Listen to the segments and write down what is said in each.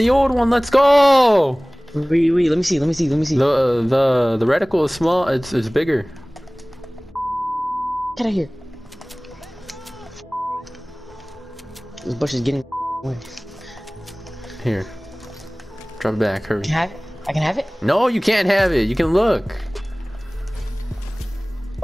the old one. Let's go. Wait, wait, let me see, let me see, let me see. The uh, the the reticle is small. It's it's bigger. Get out of here. This bush is getting away. Here. Drop it back. Hurry. Can I have it? I can have it? No, you can't have it. You can look.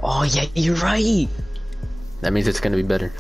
Oh, yeah, you're right. That means it's gonna be better.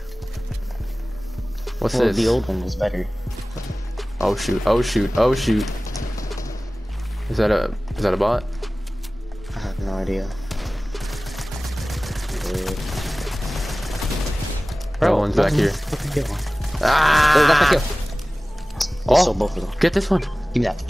What's Well, this? the old one was better. Oh shoot! Oh shoot! Oh shoot! Is that a is that a bot? I have no idea. Bro, one's back here. Fucking kill. Ah! Oh, that's my kill. Oh. Both of them. Get this one. Give me that.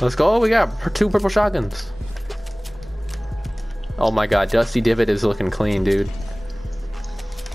Let's go. We got two purple shotguns. Oh my god, Dusty Divot is looking clean, dude.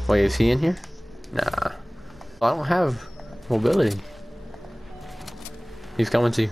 Wait, is he in here? Nah. I don't have mobility. He's coming to you.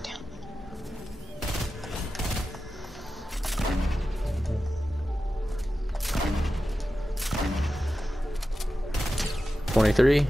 Twenty-three.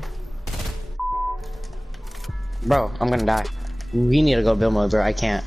Bro, I'm gonna die. We need to go build mode, bro. I can't.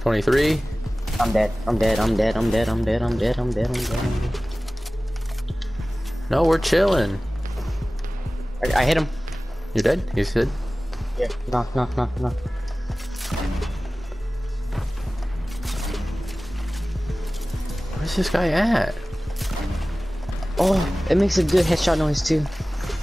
23. I'm dead. I'm dead. I'm dead. I'm dead. I'm dead. I'm dead. I'm dead. I'm dead. I'm dead. No, we're chilling. I, I hit him. You're dead? He's dead? Yeah. Knock, knock, knock, knock. Where's this guy at? Oh, it makes a good headshot noise too.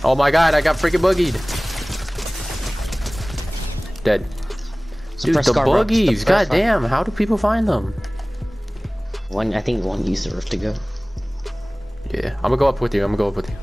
Oh my god, I got freaking boogied. Dead. Dude, Suppress the boogies. God damn, how do people find them? One, I think one used the roof to go. Yeah, I'm gonna go up with you. I'm gonna go up with you.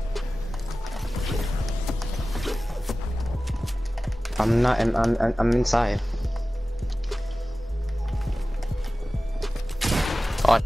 I'm not. I'm. I'm. I'm- inside. Oh, I'm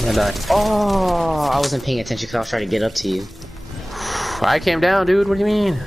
gonna die. Oh, I wasn't paying attention because I was trying to get up to you. I came down, dude. What do you mean?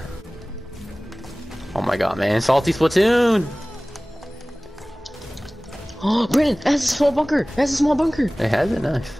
Oh my god, man. Salty Splatoon. Oh, Brandon, it has a small bunker. It has a small bunker. It has a knife.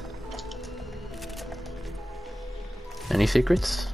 Any secrets?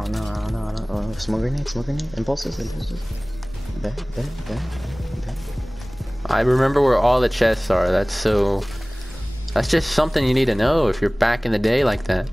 Oh, I don't know. I don't know. I don't know. Smoke grenade. Smoke grenade. Impulses. Impulses. Bet. Bet. Bet. Bet. I remember where all the chests are. That's so. That's just something you need to know if you're back in the day like that.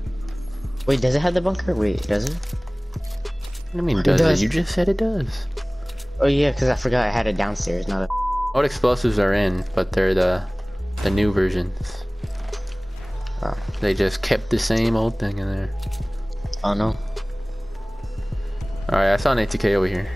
Wait, does it have the bunker? Wait, does it? What do you mean, It does it? You just said it does. Oh yeah, because I forgot I had it downstairs. Not a. What explosives are in, but they're the the new versions. Oh. They just kept the same old thing in there. Oh no. Alright, I saw an ATK over here.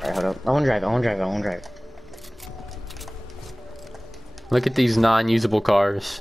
Alright, hold up. I want to drive. I want to drive. I want to drive. Look at these non-usable cars.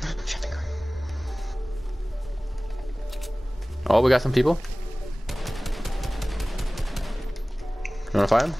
Car. Oh, we got some people. You wanna fight them?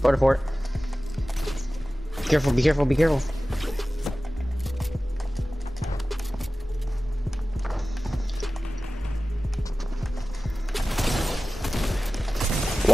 Go to port. Be careful. Be careful. Be careful.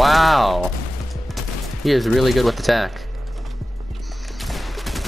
Wow. He is really good with attack.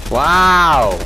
Wow.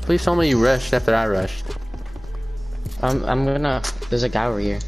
Please tell me you rushed after I rushed. I'm. I'm gonna. There's a guy over here.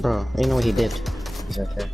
Bro, you know what he did? He's right there.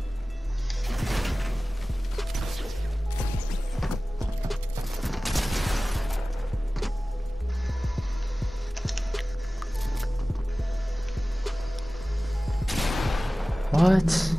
What?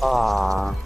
Ah.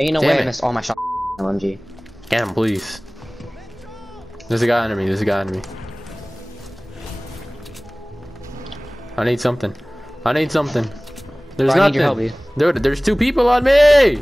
Ain't no Damn way I it. missed all my shots. LMG. Him, please. There's a guy under me. There's a guy under me. I need something. I need something. There's Bro, I nothing. need your help, dude. There's two people on me.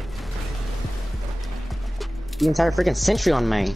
The entire freaking century on me.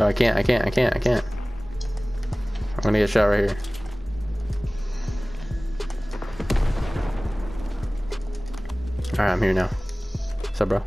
Oh, I can't, I can't, I can't, I can't. I'm gonna get shot right here. Alright, I'm here now. What's up, bro?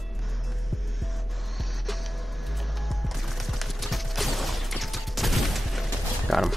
Got him.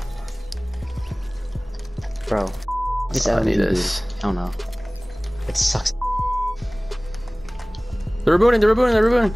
Bro. I need this. I don't know. It sucks. They're rebooting, they're rebooting, they're rebooting!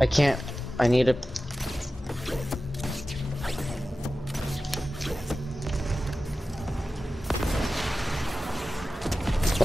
I can't. I need a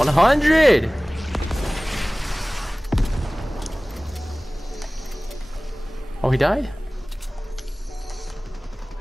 One hundred. Oh, he died.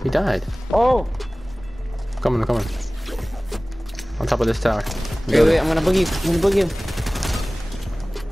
He died. Oh! Coming, coming. On top of this tower. Wait, wait, I'm gonna boogie. I'm gonna boogie him.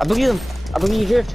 I boogie them. I boogie you drift.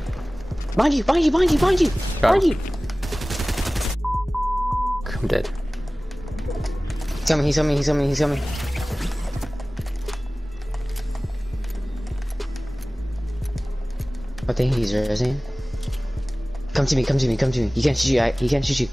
Behind you, behind you, behind you, behind you, behind you. I'm dead. He's coming, he's coming, he's coming, he's coming. I think he's resing. Come to me, come to me, come to me. He can't shoot you, I, he can't shoot you.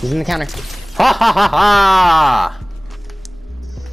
He's in the counter. Ha ha ha ha!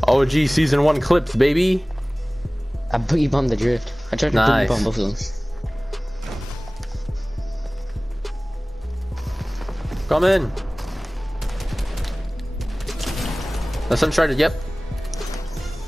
OG season one clips, baby. I boogie bombed the drift. I tried to Nice. bomb both of them. Come in. Let some try to. Yep.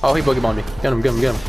Oh, he boogie bombed me. Get him, get him, get him.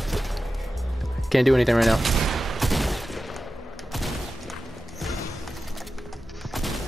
Can't do anything right now.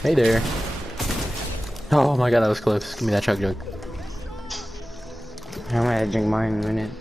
Hey there. Oh my god, that was close. Give me that chug jug. I'm gonna drink mine in a minute.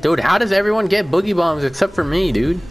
Dude, how does everyone get boogie bombs except for me, dude?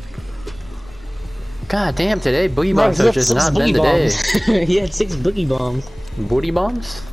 God damn, today boogie bombs have just not been the day. he had six boogie bombs. Booty bombs?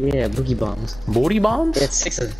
Yeah, boogie bombs. Booty bombs? Had six of them.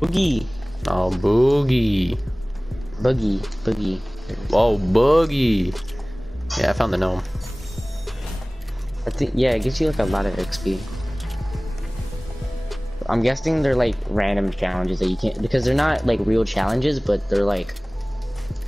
Boogie. Oh, boogie. Boogie. Boogie. Oh, boogie. Yeah, I found the gnome. I think, yeah, it gives you like a lot of XP. I'm guessing they're like random challenges that you can't, because they're not like real challenges, but they're like,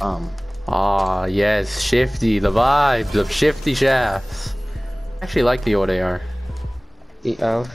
um, Ah, yes, Shifty, the vibes of Shifty Shafts. I actually like the old AR. the, oh,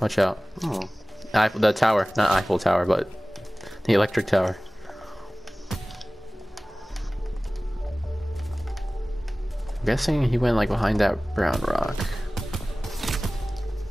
Watch out. oh. Eiffel, the tower, not Eiffel Tower, but the electric tower. I'm guessing he went like behind that brown rock.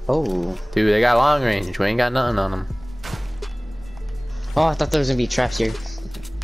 Oh. Dude, they got long range. We ain't got nothing on them. Oh, I thought there was gonna be traps here.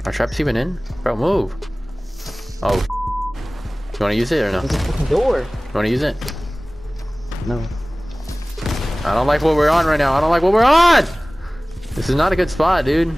Are traps even in? Bro, move. Oh. You wanna use it or no? There's a fucking door. You wanna use it? No. I don't like what we're on right now. I don't like what we're on! This is not a good spot, dude.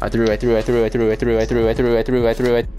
I threw, I threw, I threw, I threw, I threw, I threw, I threw, I threw, I threw, I threw.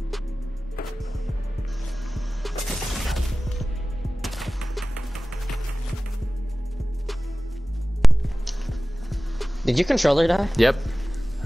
Did your controller die? Yep.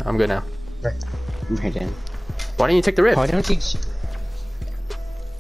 I'm good now. Right in. Why didn't you take the rip? Why don't you?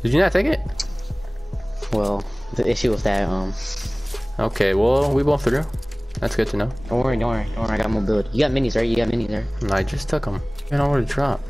Did you not take it? Well, the issue with that, um, Okay, well, we both through. That's good to know. don't worry, don't worry, don't worry. I got mobility. You got minis, right? You got minis, right? I just took them. I don't know where to drop.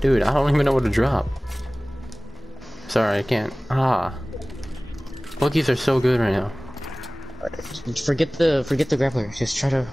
Dude, I don't even know where to drop. Sorry, I can't. Ah. Boogies are so good right now. Forget the forget the grappler. Just try to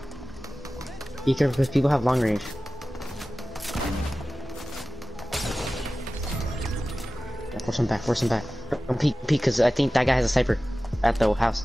be careful because people have long range. Yeah, force him back. Force him back. Don't peek, peek, because I think that guy has a sniper at the house.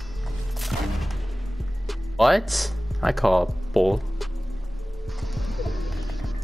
What? I call bull.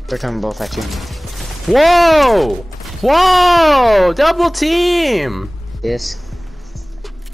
They're coming both at you. Whoa! Whoa! Double team! This,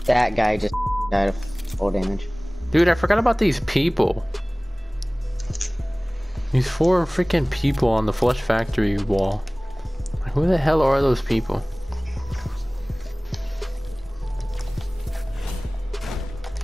that guy just died of full damage. Dude, I forgot about these people. These four freaking people on the Flush Factory wall. Who the hell are those people?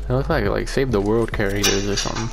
They look like like Save the World characters or something.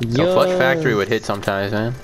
The Yo, Flush Factory would hit sometimes, man.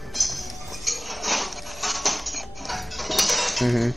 Mhm.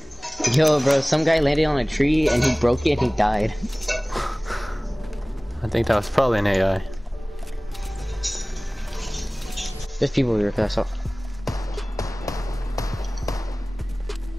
Yo, bro, some guy landed on a tree and he broke it and he died. I think that was probably an AI. There's people here, I saw.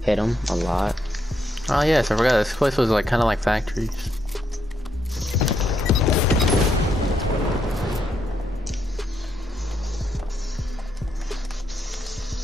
Hit him a lot. Oh yes, I forgot. This place was like kind of like factories.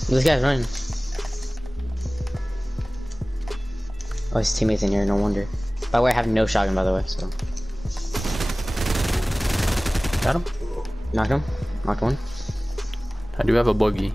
This guy's running. Oh, his teammates in here. No wonder. By the way, I have no shotgun. By the way, so. Got him. Knock him. Knocked one. I do have a buggy.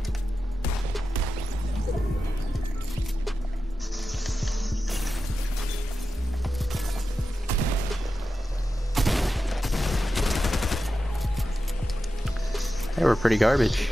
Pretty garbage.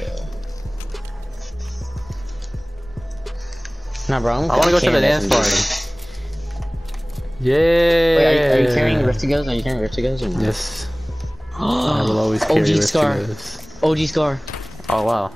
Nah, bro, I'm I want to go to the dance party. Yeah. Wait, are you, are you carrying Riftigos? Are you carrying Riftigos or? Yes. I will always carry OG Scar. Riftigos. OG Scar. Oh wow.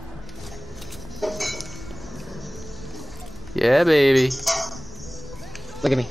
Yeah, baby. Look at me.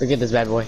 Look at this bad boy.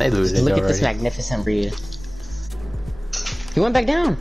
They lose it Look at already. this magnificent breed. He went back down.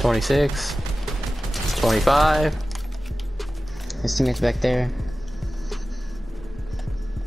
26. 25. His teammate's back there.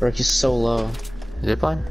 Bro, he's so low. Zipline.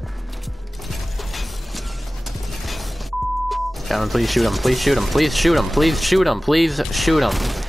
Gentlemen, please shoot him. Please shoot him. Please shoot him. Please shoot him. Please shoot him. How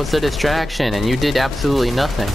was the distraction? And you did absolutely nothing.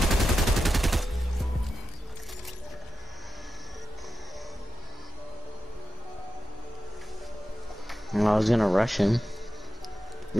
Well, I was gonna rush him.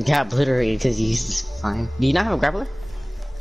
Got obliterated because he's fine. Do you not have a grappler?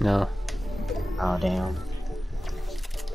No. Oh damn.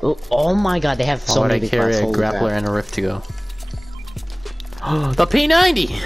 Oh, oh my god, they have Why so would many I carry a grappler crap. and a rift to go? the P90!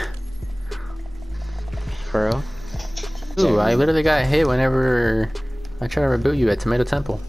For real? Ooh, I literally got hit whenever I tried to reboot you at Tomato Temple.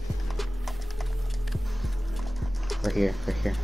We're here, we're here.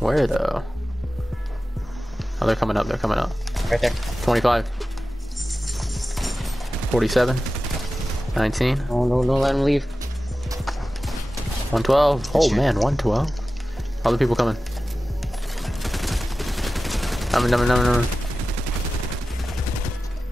Where though? Oh, they're coming up, they're coming up. Right there. 25. 47. 19. Oh no, don't let him leave. 112. Oh man, 112. Other people coming. Coming, coming, coming, coming.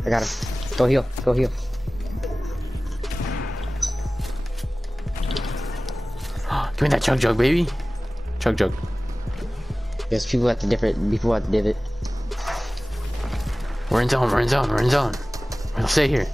I got him. Go heal, go heal. Give me that chug jug, baby. Chug jug. There's people at the different, people at the divot. We're in zone, we're in zone, we're in zone. We'll stay here.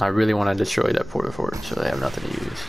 I really want to destroy that porta fort so they have nothing to use.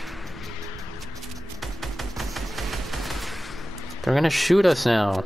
They're gonna shoot us now.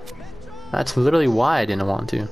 That's literally why I didn't want to.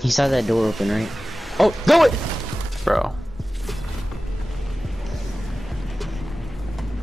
He saw that door open, right? Oh, go it! Bro.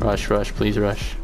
Rush, rush, please rush.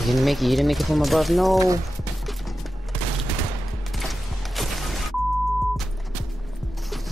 You didn't make it, you didn't make it from above, no!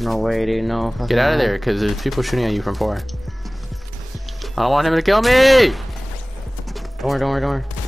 No way, dude, no. Get out of there, because there's people shooting at you from far. I don't want him to kill me! Don't worry, don't worry, don't worry.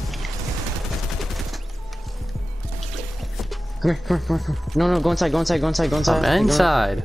Come here, come here, come here, come here. No, no, go inside, go inside, go inside, go inside. I'm Go inside.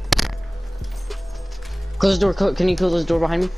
Close the door, clo- can you close the door behind me?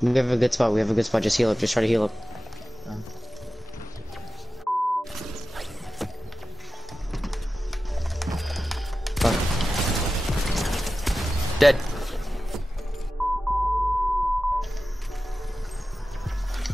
We have a good spot, we have a good spot, just heal up, just try to heal up.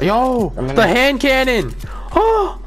Yo! The hand cannon! Oh!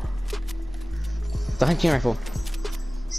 The hand cannon rifle.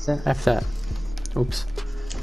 That? F that. Oops.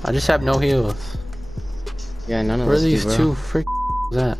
I just have no heals. Yeah, none of Where are do, these two freak that?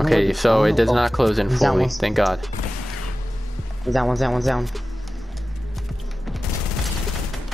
Okay, so it does oh, not close in fully. Thank God. One's down, one's down, one's down.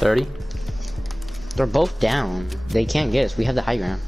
30? They're both down. They can't get us. We have the high ground.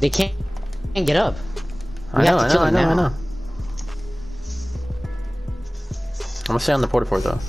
They can't, can't get up. We I know, I know, I know, I know. I'm gonna stay on the porta port though.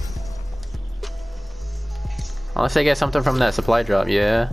Unless they get something from that supply drop, yeah.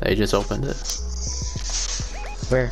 They just opened it. Where?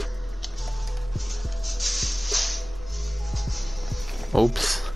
Oops.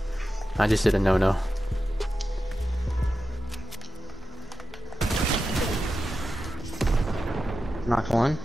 I just did a no-no. Knock one.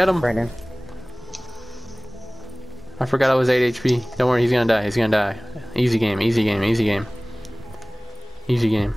Get him! Brandon. I forgot I was 8 HP. Don't worry, he's gonna die. He's gonna die. Easy game, easy game, easy game. Easy game.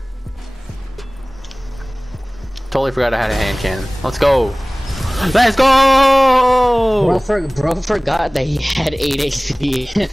Totally forgot I had a hand cannon. Let's go! Let's Bro, go! for, bro forgot that he had 8 HP.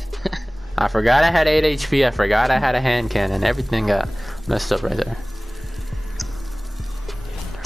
I forgot I had 8 HP. I forgot I had a hand cannon. Everything got messed up right there.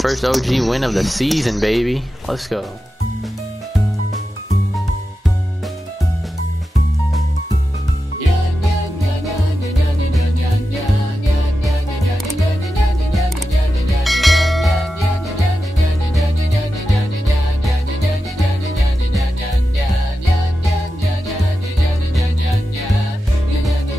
First OG win of the season, baby. Let's go.